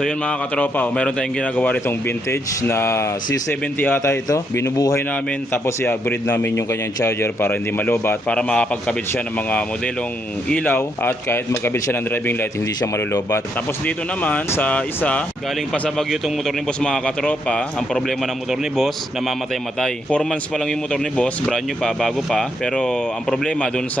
So yun mga katropa, oh, meron tayong ginagawa ritong vintage na C70 ata ito. Binubuhay namin tapos i-upgrade namin yung kanyang charger para hindi malobat para makapagkabit siya ng mga modelong ilaw at kahit magkabit siya ng driving light hindi siya malulobat. Tapos dito naman sa isa, galing pa sa bagyo itong motor ni boss mga katropa. Ang problema ng motor ni boss, namamatay-matay. 4 months pa lang yung motor ni boss, brand new pa, bago pa. Pero ang problema dun sa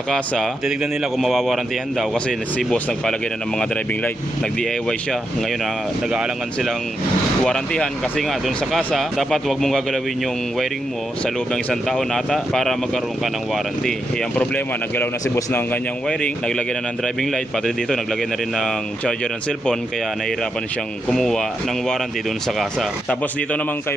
kasa, titignan nila kung mawawarantihan daw kasi si boss nagpalagay na ng mga driving light. Nag-DIY siya. Ngayon na nag-aalangan silang warantihan kasi nga dun sa kasa, dapat wag mong gagalawin yung wiring mo sa loob ng isang taon ata para magkaroon ka ng warranty. Eh, ang problema, naggalaw na si boss ng kanyang wiring, naglagay na ng driving light, pati dito naglagay na rin ng charger ng cellphone kaya nahirapan siyang kumuha ng warranty dun sa kasa. Tapos dito naman kay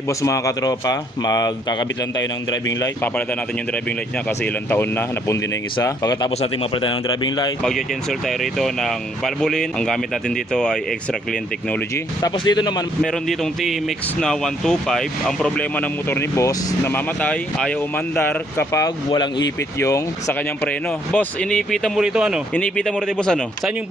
boss mga katropa, magkakabit lang tayo ng driving light. Papalitan natin yung driving light niya kasi ilang taon na, napundi na yung isa. Pagkatapos natin mapalitan ng driving light, mag-cancel tayo rito ng valvoline. Ang gamit natin dito ay extra clean technology. Tapos dito naman, meron ditong T-Mix na 125. Ang problema ng motor ni boss, namamatay, ayaw umandar kapag walang ipit yung sa kanyang preno. Boss, iniipitan mo rito ano? Iniipitan mo rito boss ano? Saan yung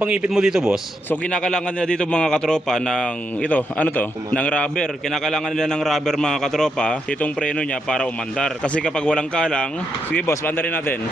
pangipit mo dito boss? So kinakailangan nila dito mga katropa ng ito, ano to? Ng rubber. Kinakailangan nila ng rubber mga katropa itong preno niya para umandar. Kasi kapag walang kalang, sige boss, pandarin natin.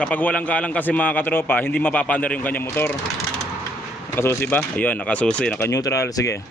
Kapag walang kalang kasi mga katropa, hindi mapapandar yung kanyang motor. Nakasusi ba? Ayun, nakasusi, naka-neutral. Sige.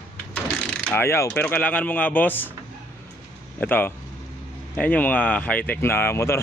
Ayaw, pero kailangan mo nga boss. Ito. Ayan yung mga high-tech na motor.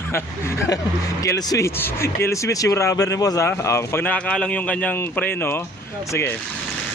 kill switch. Kill switch yung rubber ni boss ha. Oh, pag nakakalang yung kanyang preno, sige.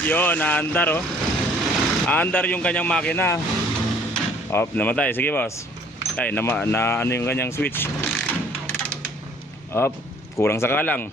Yun, naandar oh. Aandar yung kanyang makina. Oh, namatay. Sige boss. Ay, na, na ano yung kanyang switch. Up, kulang sa kalang.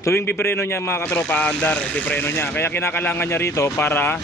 Tuwing pipreno niya mga katropa, andar, pipreno niya. Kaya kinakalangan niya rito para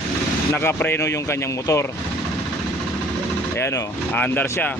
nakapreno yung kanyang motor. Ayan o, andar siya.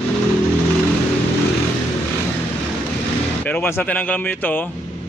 Pero once na tinanggal mo ito,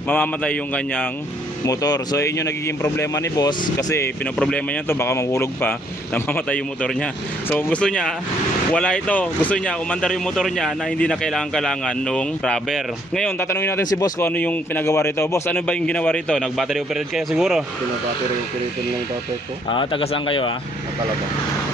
mamamatay yung kanyang motor. So yun yung nagiging problema ni boss kasi pinoproblema niya to baka mahulog pa namamatay yung motor niya. So gusto niya wala ito. Gusto niya umandar yung motor niya na hindi na kailangan-kailangan nung rubber. Ngayon tatanungin natin si boss kung ano yung pinagawa rito. Boss, ano ba yung ginawa rito? Nag-battery operated kayo siguro? Pinabattery-operated ng tatay ko. Ah, taga saan kayo ah? Nakalaba.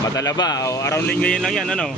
Matalaba, o around Lingayen lang yan, ano?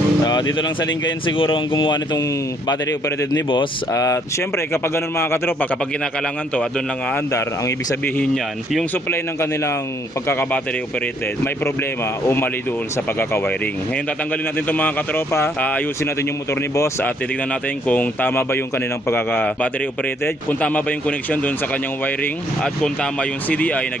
Ah, dito lang sa Lingayen siguro ang gumawa nitong battery operated ni boss. At syempre, kapag ganun mga katropa, kapag kinakalangan to at doon lang aandar, ang ibig sabihin niyan, yung supply ng kanilang pagkaka-battery operated, may problema o mali doon sa pagkaka-wiring. Ngayon, tatanggalin natin itong mga katropa, aayusin natin yung motor ni boss at titignan natin kung tama ba yung kanilang pagkaka-battery operated, kung tama ba yung connection doon sa kanyang wiring, at kung tama yung CDI na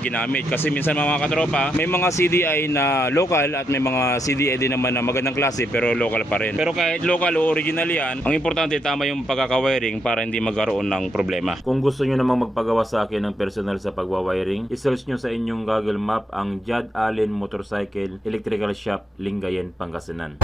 ginamit. Kasi minsan mga katropa, may mga CDI na local at may mga CDI din naman na magandang klase pero local pa rin. Pero kahit local o original yan, ang importante tama yung pagkaka-wiring para hindi magkaroon ng problema. Kung gusto nyo namang magpagawa sa akin ng personal sa pagwa-wiring, isearch nyo sa inyong Google Map ang Jad Allen Motorcycle Electrical Shop, Lingayen, Pangasinan.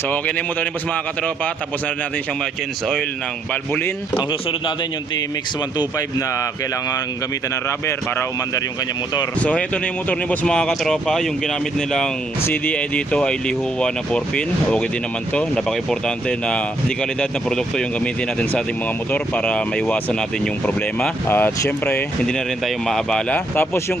So okay na yung motor ni boss mga katropa. Tapos na rin natin siyang ma-change oil ng valvoline. Ang susunod natin yung T-Mix 125 na kailangan gamitan ng rubber Para umandar yung kanyang motor. So heto na yung motor ni boss mga katropa. Yung ginamit nilang CDI dito ay Lihuwa na 4-pin Okay din naman to. Napaka-importante na di kalidad na produkto yung gamitin natin sa ating mga motor Para maiwasan natin yung problema. At syempre hindi na rin tayo maabala. Tapos yung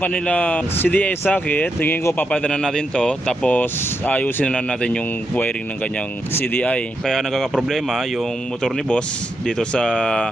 kanilang CDI socket Tingin ko papalitan na natin to. Tapos ayusin na natin yung wiring ng kanyang CDI. Kaya nagkakaproblema yung motor ni boss dito sa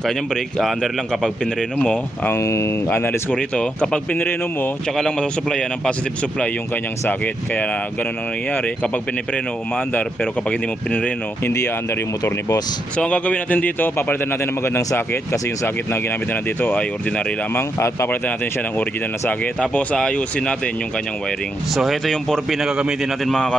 kanyang brake. Uh, under lang kapag pinreno mo. Ang analysis ko rito, kapag pinreno mo, tsaka lang masusupplyan ng positive supply yung kanyang socket. Kaya ganun ang nangyayari. Kapag pinipreno, umaandar. Pero kapag hindi mo pinreno, hindi aandar yung motor ni boss. So ang gagawin natin dito, papalitan natin ng magandang socket. Kasi yung socket na ginamit na dito ay ordinary lamang. At papalitan natin siya ng original na socket. Tapos aayusin natin yung kanyang wiring. So ito yung 4-pin na gagamitin natin mga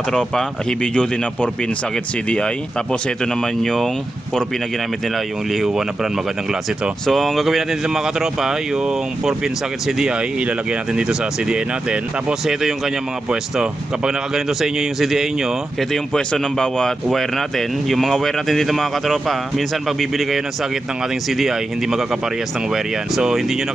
katropa. Heavy duty na 4-pin socket socket CDI. Tapos ito naman yung 4-pin na ginamit nila, yung lihuwa na brand, magandang klase ito. So ang gagawin natin dito mga katropa, yung 4-pin socket CDI, ilalagay natin dito sa CDI natin. Tapos ito yung kanyang mga pwesto. Kapag nakaganito sa inyo yung CDI nyo, ito yung pwesto ng bawat wire natin. Yung mga wire natin dito mga katropa, minsan pag bibili kayo ng socket ng ating CDI, hindi magkakaparehas ng wire yan. So hindi nyo na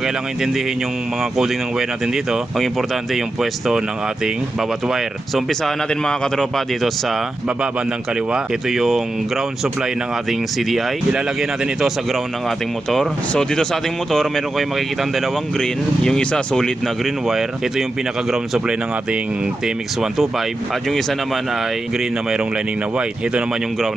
kailangan intindihin yung mga coding ng wire natin dito. Ang importante yung pwesto ng ating bawat wire. So umpisahan natin mga katropa dito sa baba bandang kaliwa. Ito yung ground supply ng ating CDI. Ilalagay natin ito sa ground ng ating motor. So dito sa ating motor, meron kayong makikita dalawang green. Yung isa solid na green wire. Ito yung pinaka ground supply ng ating TMX 125 at yung isa naman ay green na mayroong lining na white. Ito naman yung ground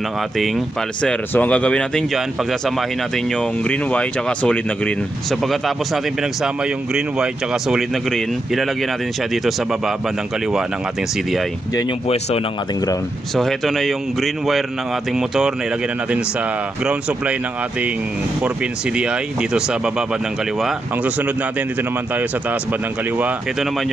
ng ating pulser. So ang gagawin natin dyan, pagsasamahin natin yung green white tsaka solid na green. So pagkatapos natin pinagsama yung green white tsaka solid na green, ilalagay natin siya dito sa baba bandang kaliwa ng ating CDI. Diyan yung pwesto ng ating ground. So heto na yung green wire ng ating motor na ilagay na natin sa ground supply ng ating 4-pin CDI dito sa baba bandang kaliwa. Ang susunod natin dito naman tayo sa taas bandang kaliwa. Ito naman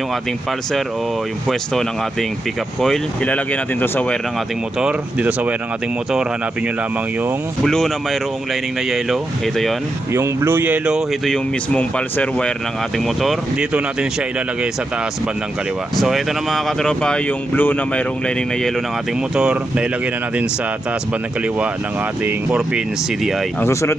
yung ating pulser o yung pwesto ng ating pickup coil. Ilalagay natin to sa wire ng ating motor. Dito sa wire ng ating motor, hanapin nyo lamang yung blue na mayroong lining na yellow. Ito yon. Yung blue yellow, ito yung mismong pulser wire ng ating motor. Dito natin siya ilalagay sa taas bandang kaliwa. So ito na mga katropa, yung blue na mayroong lining na yellow ng ating motor na ilagay na natin sa taas bandang kaliwa ng ating 4-pin CDI. Ang susunod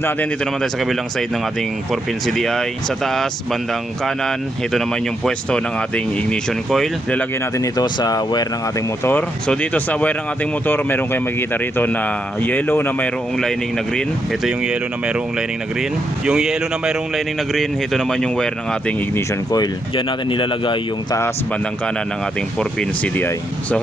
natin dito naman tayo sa kabilang side ng ating 4-pin CDI. Sa taas bandang kanan, ito naman yung pwesto ng ating ignition coil. Ilalagay natin ito sa wire ng ating motor. So dito sa wire ng ating motor, meron kayong makikita rito na yellow na mayroong lining na green. Ito yung yellow na mayroong lining na green. Yung yellow na mayroong lining na green, ito naman yung wire ng ating ignition coil. Diyan natin nilalagay yung taas bandang kanan ng ating 4-pin CDI. So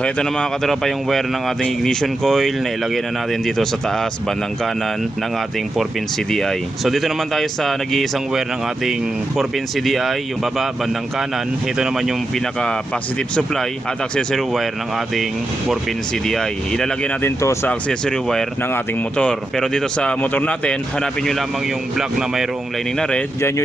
ito na mga katropa yung wire ng ating ignition coil na ilagay na natin dito sa taas bandang kanan ng ating 4-pin CDI. So dito naman tayo sa nag-iisang wire ng ating 4-pin CDI, yung baba bandang kanan. Ito naman yung pinaka positive supply at accessory wire ng ating 4-pin CDI. Ilalagay natin to sa accessory wire ng ating motor. Pero dito sa motor natin, hanapin nyo lamang yung black na mayroong lining na red. Diyan nyo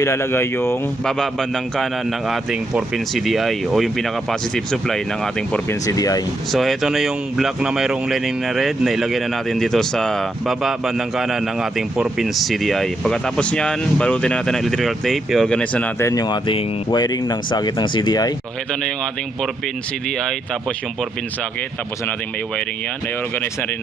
ilalagay yung baba bandang kanan ng ating 4-pin CDI o yung pinaka positive supply ng ating 4-pin CDI. So ito na yung black na mayroong lining na red na ilagay na natin dito sa baba bandang kanan ng ating 4-pin CDI. Pagkatapos niyan, balutin na natin ng electrical tape. I-organize na natin yung ating wiring ng socket ng CDI. So ito na yung ating 4-pin CDI tapos yung 4-pin socket tapos na natin may wiring yan. Na-organize na rin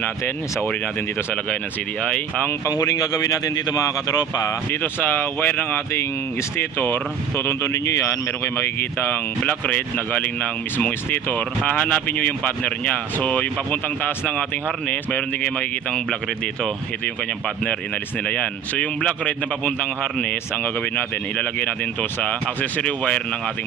natin. Isauli natin dito sa lagay ng CDI. Ang panghuling gagawin natin dito mga katropa, dito sa wire ng ating stator, tutuntunin nyo yan. Meron kayong makikitang black red na galing ng mismong stator. Hahanapin nyo yung partner niya. So yung papuntang taas ng ating harness, meron din kayong makikitang black red dito. Ito yung kanyang partner. Inalis nila yan. So yung black red na papuntang harness, ang gagawin natin, ilalagay natin to sa accessory wire ng ating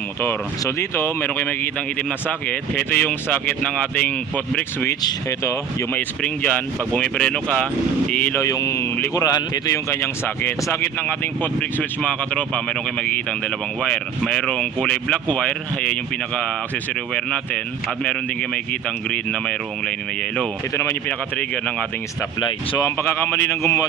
motor. So dito, meron kayong makikitang itim na socket. Ito yung socket ng ating foot brake switch. Ito, yung may spring dyan. Pag bumipreno ka, iilaw yung likuran. Ito yung kanyang socket. Socket ng ating foot brake switch mga katropa, meron kayong makikitang dalawang wire. Mayroong kulay black wire, ayan yung pinaka accessory wire natin. At meron din kayong makikitang green na mayroong lining na yellow. Ito naman yung pinaka trigger ng ating stoplight. So ang pagkakamali ng gumawa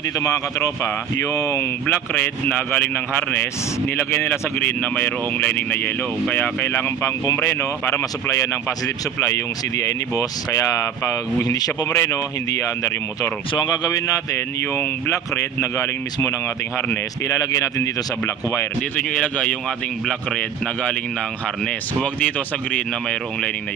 dito mga katropa, yung black red na galing ng harness, nilagay nila sa green na mayroong lining na yellow. Kaya kailangan pang pumreno para masupplyan ng positive supply yung CDI ni boss. Kaya pag hindi siya pumreno, hindi under yung motor. So ang gagawin natin, yung black red na galing mismo ng ating harness, ilalagay natin dito sa black wire. Dito nyo ilagay yung ating black red na galing ng harness. Huwag dito sa green na mayroong lining na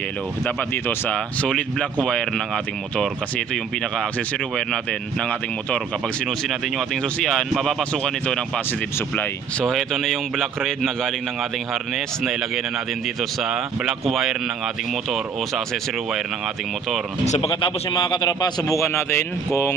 yellow. Dapat dito sa solid black wire ng ating motor. Kasi ito yung pinaka-accessory wire natin ng ating motor. Kapag sinusi natin yung ating susian, mapapasukan ito ng positive supply. So heto na yung black red na galing ng ating harness na ilagay na natin dito sa black wire ng ating motor o sa accessory wire ng ating motor. So pagkatapos yung mga katropa, subukan natin kung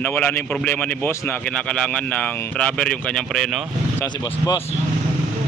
nawala na yung problema ni boss na kinakalangan ng rubber yung kanyang preno. Saan si boss? Boss,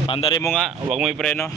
pandari mo nga, huwag mo ipreno.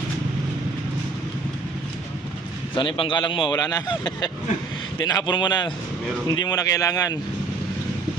Saan yung pangkalang mo? Wala na. Tinapon mo na. Meron. Hindi mo na kailangan.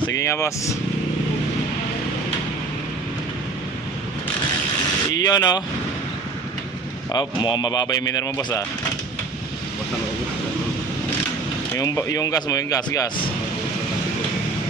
Sige nga boss. Iyon oh. Oh, mukhang mababa yung miner mo boss ah. Yung, yung gas mo, yung gas, gas.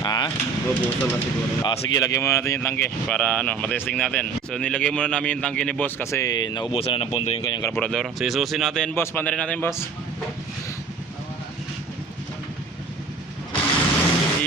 Ha? Mabusan na siguro. Ah, sige, lagyan muna natin yung tangke para ano, matesting natin. So nilagay muna namin yung tangke ni boss kasi naubusan na ng pundo yung kanyang karburador. So isusin natin boss, panarin natin boss.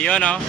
Yun oh.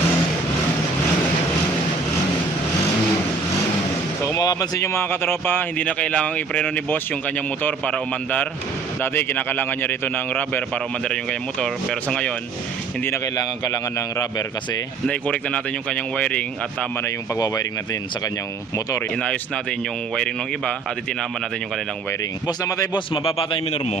So kung mapapansin nyo mga katropa, hindi na kailangang ipreno ni boss yung kanyang motor para umandar. Dati kinakailangan niya rito ng rubber para umandar yung kanyang motor. Pero sa ngayon, hindi na kailangan kalangan ng rubber kasi naikorek na natin yung kanyang wiring at tama na yung pagwawiring natin sa kanyang motor. Inayos natin yung wiring ng iba at itinama natin yung kanilang wiring. Boss namatay boss, mababa tayo yung minor mo.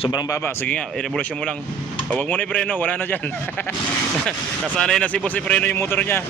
Sobrang baba. Sige nga, i-revolution mo lang. Huwag mo na i-preno, wala na dyan. Nasanay na si boss i-preno yung motor niya.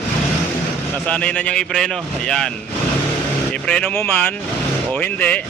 Nasanay na niyang i-preno. Ayan. I-preno mo man o hindi,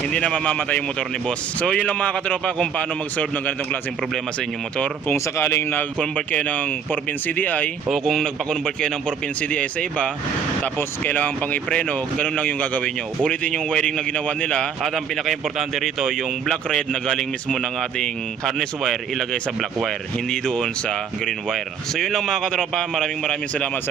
hindi na mamamatay yung motor ni boss. So yun lang mga katropa kung paano mag-solve ng ganitong klaseng problema sa inyong motor. Kung sakaling nag-convert kayo ng 4-pin CDI o kung nagpa-convert kayo ng 4-pin CDI sa iba, tapos kailangan pang ipreno, ganun lang yung gagawin nyo. Ulitin yung wiring na ginawa nila at ang pinaka-importante rito, yung black red na galing mismo ng ating harness wire, ilagay sa black wire, hindi doon sa green wire. So yun lang mga katropa, maraming maraming salamat sa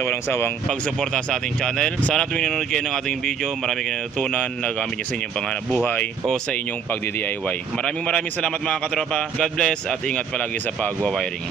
walang sawang pagsuporta sa ating channel. Sana tuwing nanonood kayo ng ating video, marami kayo natutunan na gamit nyo sa inyong panghanap buhay o sa inyong pagdi-DIY. Maraming maraming salamat mga katropa. God bless at ingat palagi sa pagwa-wiring.